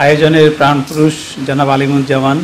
আয়োজনের প্রাণপুরুষ জনাব আলিমুজ্জামান।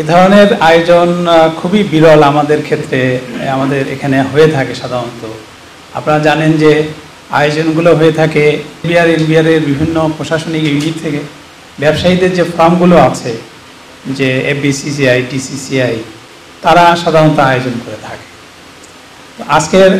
এ ধরনের আয়োজন খুবই বিরল আমাদের ক্ষেত্রে আমাদের এখানে হয়ে থাকে সাধারণত। আপনারা জানেন যে আয়োজনগুলো হয়ে থাকে বিআর এনবিআরের বিভিন্ন প্রশাসনিক ইউনিট থেকে। ব্যবসায়ীদের যে ফার্মগুলো আছে, যে এফবিসিসিআই ডিসিসিআই তারা সাধারণত আয়োজন করে থাকে। আজকের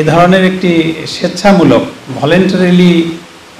এ ধরনের একটি স্বেচ্ছামূলক, ভলেন্টারিলি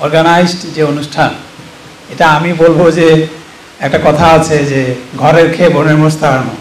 অর্গানাইজড যে অনুষ্ঠান এটা আমি বলব যে একটা কথা আছে যে ঘরের খেয়ে বনের মোষ তাড়ানো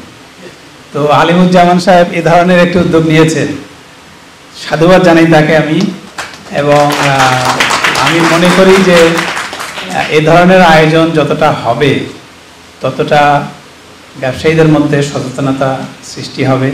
তো আলিমুজ্জামান সাহেব এ ধরনের একটি উদ্যোগ নিয়েছেন। সাধুবাদ জানাই তাকে আমি। এবং আমি মনে করি যে এ ধরনের আয়োজন যতটা হবে, ততটা ব্যবসায়ীদের মধ্যে সচেতনতা সৃষ্টি হবে।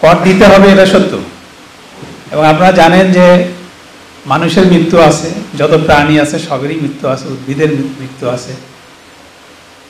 কর দিতে হবে এটা সত্য। এবং আপনারা জানেন যে মানুষের মৃত্যু আছে, যত প্রাণী আছে সবেরই মৃত্যু আছে, উদ্ভিদের মৃত্যু আছে।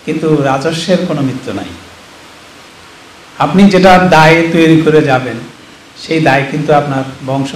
কিন্তু রাজস্বের কোনো মৃত্যু নাই। আপনি যেটা দায় তৈরি করে যাবেন, সেই দায় কিন্তু আপনার বংশ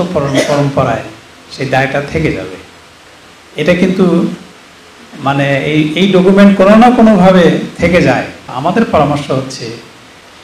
পরম্পরায় সেই দায়টা থেকে যাবে। এটা কিন্তু মানে এই এই ডকুমেন্ট কোনো না কোনোভাবে থেকে যায়। আমাদের পরামর্শ হচ্ছে,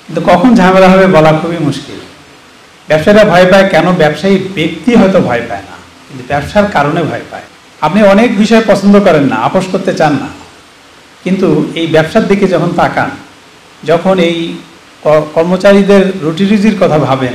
কিন্তু কখন ঝামেলা হবে বলা খুবই মুশকিল। ব্যবসায়ীরা ভয় পায়, কেন? ব্যবসায়ী ব্যক্তি হয়তো ভয় পায় না। কিন্তু ব্যবসার কারণে ভয় পায়। আপনি অনেক বিষয় পছন্দ করেন না, আপোষ করতে চান না। কিন্তু এই ব্যবসার দিকে যখন তাকান, যখন এই কর্মচারীদের রুটি রুজির কথা ভাবেন,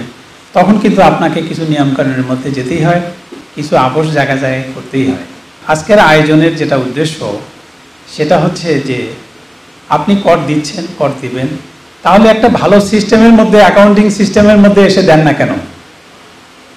তখন কিন্তু আপনাকে কিছু নিয়মকানুনের মধ্যে যেতেই হয়, কিছু আপোষ জায়গা জায়গায় করতেই হয়। আজকের আয়োজনের যেটা উদ্দেশ্য, সেটা হচ্ছে যে, আপনি কর দিচ্ছেন, কর দিবেন, তাহলে একটা ভালো সিস্টেমের মধ্যে, অ্যাকাউন্টিং সিস্টেমের মধ্যে এসে দেন না কেন?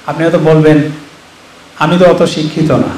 আপনি হয়তো বলবেন আমি তো অত শিক্ষিত না।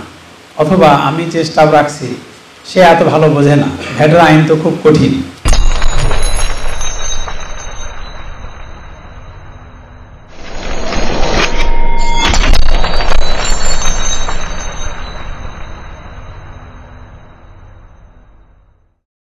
অথবা আমি যে স্টাফ রাখছি, সে এত ভালো বোঝে না। ভ্যাটের আইন তো খুব কঠিন।